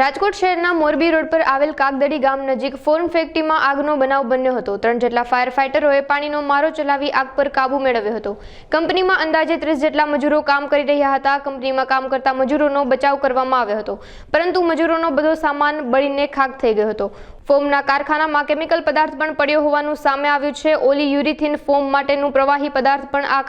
રાજકોટ શહેરના મોરબી રોડ પર આવેલ કાગદડી ગામ નજીક ફોર્ન ફેક્ટરીમાં આગનો બનાવ બન્યો હતો. ત્રણ જેટલા ફાયર ફાઇટરોએ પાણીનો મારો ચલાવી આગ પર કાબુ મેળવ્યો હતો. કંપનીમાં અંદાજે ત્રીસ જેટલા મજૂરો કામ કરી રહ્યા હતા. કંપનીમાં કામ કરતા મજૂરોનો બચાવ કરવામાં આવ્યો હતો. પરંતુ મજૂરોનો બધો સામાન બળીને ખાક થઈ ગયો હતો. ફોમના કારખાનામાં કેમિકલ પદાર્થ પણ પડ્યો હોવાનું સામે આવ્યું છે. ઓલી યુરિથિન ફોમ માટેનું પ્રવાહી પદાર્થ પણ આ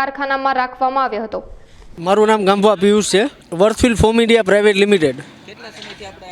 કારખાનામાં રાખવામાં આવ્યો હતો. મારું નામ ગામભા પિયુષ છે. Worthfill foam India private limited.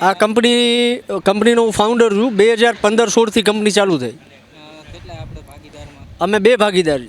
આ કંપની કંપનીનો હું ફાઉન્ડર છું. બે હજાર પંદર સોળથી કંપની ચાલુ થઈ. અમે બે ભાગીદાર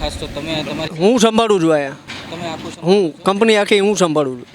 ખાસ તો તમે હું સંભાળું છું અહીંયા. તમે આખું હું કંપની આખી હું સંભાળું છું.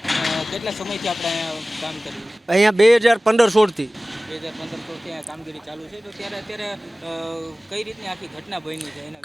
કેટલા સમયથી આપણે અહીંયા કામ કર્યું? અહીંયા બે હજાર પંદર સોળથી.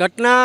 ઘટના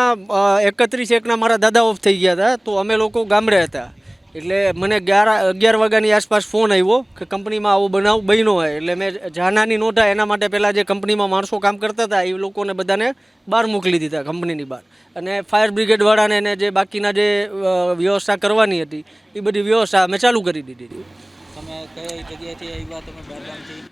એકત્રીસ એકના મારા દાદા ઓફ થઈ ગયા હતા. તો અમે લોકો ગામડે હતા. એટલે મને અગિયાર અગિયાર વાગ્યાની આસપાસ ફોન આવ્યો કે કંપનીમાં આવો બનાવ બન્યો હોય. એટલે મેં જાનાની નોટા એના માટે પહેલાં જે કંપનીમાં માણસો કામ કરતા હતા એ લોકોને બધાને બહાર મોકલી દીધા કંપનીની બહાર. અને ફાયર બ્રિગેડવાળાને એને જે બાકીના જે વ્યવસ્થા કરવાની હતી એ બધી વ્યવસ્થા અમે ચાલુ કરી દીધી હતી.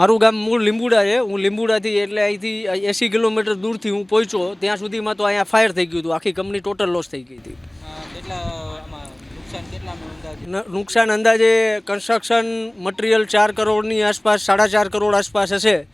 મારું ગામ મૂળ લીંબુડા છે. હું લીંબુડાથી એટલે અહીંથી એંસી કિલોમીટર દૂરથી હું પહોંચ્યો. ત્યાં સુધીમાં તો અહીંયા ફાયર થઈ ગયું હતું. આખી કંપની ટોટલ લોસ થઈ ગઈ હતી. નુકસાન અંદાજ કન્સ્ટ્રક્શન મટીરિયલ ચાર કરોડની આસપાસ, સાડા ચાર કરોડ આસપાસ હશે.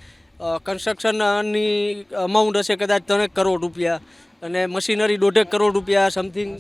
કન્સ્ટ્રક્શનની અમાઉન્ટ હશે કદાચ ત્રણેક કરોડ રૂપિયા અને મશીનરી દોઢેક કરોડ રૂપિયા સમથિંગ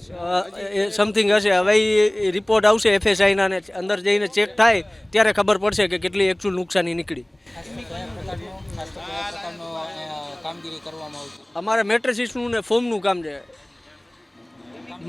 સમથિંગ હશે. હવે એ રિપોર્ટ આવશે એફએસઆઈના ને અંદર જઈને ચેક થાય ત્યારે ખબર પડશે કે કેટલી એકચ્યુઅલ નુકસાની નીકળી. અમારે મેટ્રેસીસનું ને ફોર્મનું કામ છે.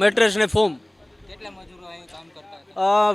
મેટ્રેસ ને ફોર્મ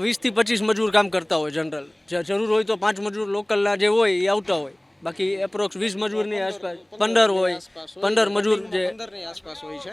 વીસથી પચીસ મજૂર કામ કરતા હોય જનરલ જરૂર હોય તો પાંચ મજૂર લોકલના જે હોય એ આવતા હોય. બાકી એપ્રોક્સ વીસ મજૂરની આસપાસ, પંદર હોય, પંદર મજૂર જે આસપાસ હોય છે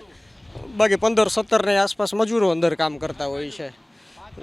બાકી પંદર સત્તરની આસપાસ મજૂરો અંદર કામ કરતા હોય છે.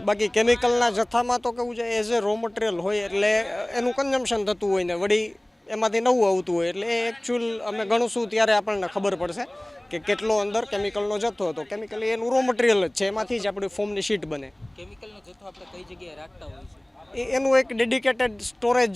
બાકી કેમિકલના જથ્થામાં તો કેવું છે એઝ એ રો મટીરિયલ હોય એટલે એનું કન્ઝમ્પશન થતું હોય ને વળી એમાંથી નવું આવતું હોય એટલે એ એકચ્યુઅલ અમે ગણશું ત્યારે આપણને ખબર પડશે કે કેટલો અંદર કેમિકલનો જથ્થો હતો. કેમિકલ એનું રો મટીરિયલ જ છે. એમાંથી જ આપણી ફોમની શીટ બને. કેમિકલનો જથ્થો આપણે કઈ જગ્યાએ રાખતા હોય એનું એક ડેડિકેટેડ સ્ટોરેજ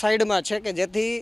સાઈડમાં છે કે જેથી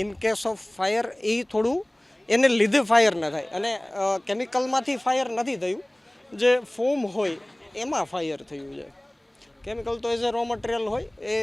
ઇન કેસ ઓફ ફાયર એ થોડું એને લીધે ફાયર ન થાય. અને કેમિકલમાંથી ફાયર નથી થયું. જે ફોમ હોય એમાં ફાયર થયું છે. કેમિકલ તો એઝ એ રો મટીરિયલ હોય એ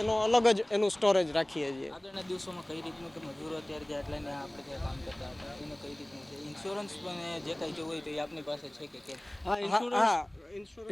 એનો અલગ જ એનું સ્ટોરેજ રાખીએ છીએ. આગળના દિવસોમાં કઈ રીતનું કે મજૂરો અત્યારે જે આટલા ને આપણે જે કામ કરતા હતા એનું કઈ રીતનું છે? ઇન્સ્યોરન્સ પણ જે કાંઈ જો હોય તો એ આપની પાસે છે કે કેમ? હા હા ઇન્સ્યોરન્સ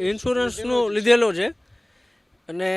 ઇન્સ્યોરન્સનો લીધેલો છે. અને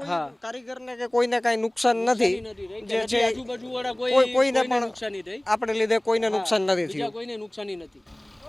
હા. કારીગરને કે કોઈને કાંઈ નુકસાન નથી. જે છે આજુબાજુવાળા વાળા કોઈ કોઈને પણ નુકસાની થઈ આપણે લીધે કોઈને નુકસાન નથી થયું. કોઈને નુકસાની નથી.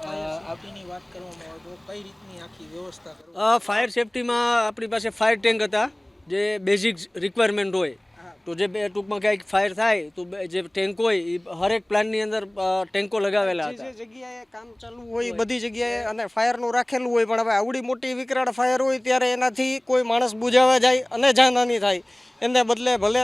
આપણી વાત તો કઈ રીતની આખી વ્યવસ્થા ફાયર સેફટીમાં આપણી પાસે ફાયર ટેન્ક હતા જે બેઝિક રિક્વાયરમેન્ટ હોય. તો જે બે ટૂંકમાં ક્યાંક ફાયર થાય તો જે ટેન્ક હોય એ હરેક પ્લાનની અંદર ટેન્કો લગાવેલા હતા. જગ્યાએ કામ ચાલુ હોય બધી જગ્યાએ અને ફાયરનું રાખેલું હોય પણ હવે આવડી મોટી વિકરાળ ફાયર હોય ત્યારે એનાથી કોઈ માણસ બુજાવા જાય અને જાનહાની થાય. એને બદલે ભલે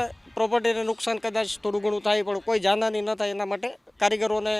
પ્રોપર્ટીને નુકસાન કદાચ થોડું ઘણું થાય પણ કોઈ જાનહાની ન થાય એના માટે કારીગરોને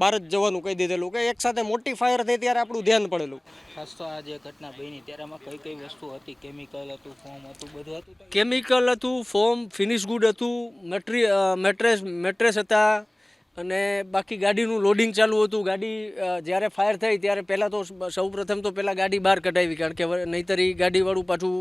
બહાર જ જવાનું કહી દીધેલું કે એકસાથે મોટી ફાયર થઈ ત્યારે આપણું ધ્યાન પડેલું. ખાસ તો આ જે ઘટના બની ત્યારે આમાં કઈ કઈ વસ્તુ હતી? કેમિકલ હતું ફોર્મ હતું બધું હતું? કેમિકલ હતું ફોર્મ ફિનિશ ગુડ હતું મેટ્રી મેટ્રેસ મેટ્રેસ હતા અને બાકી ગાડીનું લોડિંગ ચાલુ હતું. ગાડી જ્યારે ફાયર થઈ ત્યારે પહેલાં તો સૌ પ્રથમ તો પહેલાં ગાડી બહાર કઢાવી કારણ કે નહીંતર એ ગાડીવાળું પાછું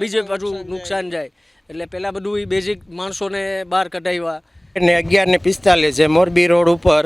બીજે પાછું નુકસાન જાય. એટલે પહેલાં બધું એ બેઝિક માણસોને બહાર કઢાવ્યા. ને અગિયાર ને પિસ્તાલીસ છે મોરબી રોડ ઉપર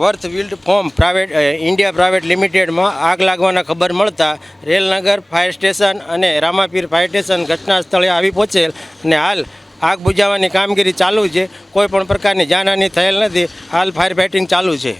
worth wild form private India private લિમિટેડમાં આગ લાગવાના ખબર મળતા રેલનગર ફાયર સ્ટેશન અને રામાપીર ફાયર સ્ટેશન ઘટના સ્થળે આવી પહોંચેલ અને હાલ આગ બુઝાવવાની કામગીરી ચાલુ છે. કોઈ પણ પ્રકારની જાનહાની થયેલ નથી. હાલ ફાયર ફાઇટિંગ ચાલુ છે.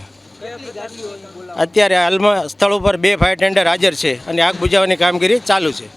અત્યારે હાલમાં સ્થળ ઉપર બે ફાયર ટેન્ડર હાજર છે અને આગ બુજાવવાની કામગીરી ચાલુ છે.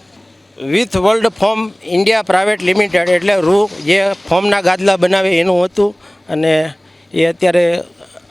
With world form India private limited એટલે રૂ જે ફોર્મના ગાદલા બનાવે એનું હતું અને એ અત્યારે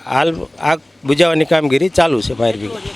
હાલ આગ બુજાવવાની કામગીરી ચાલુ છે ફાયર બ્રિગેડ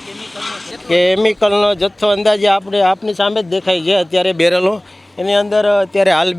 કેમિકલનો જથ્થો અંદાજે આપણે આપની સામે જ દેખાય છે અત્યારે બેરલો. એની અંદર અત્યારે હાલ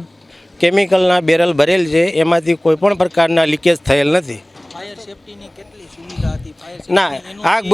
કેમિકલના બેરલ ભરેલ છે એમાંથી કોઈ પણ પ્રકારના લીકેજ થયેલ નથી. ફાયર સેફટીની કેટલી સુવિધા હતી? ફાયર ના આગ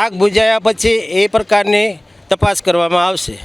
આગ બુજાયા પછી એ પ્રકારની તપાસ કરવામાં આવશે.